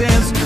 sense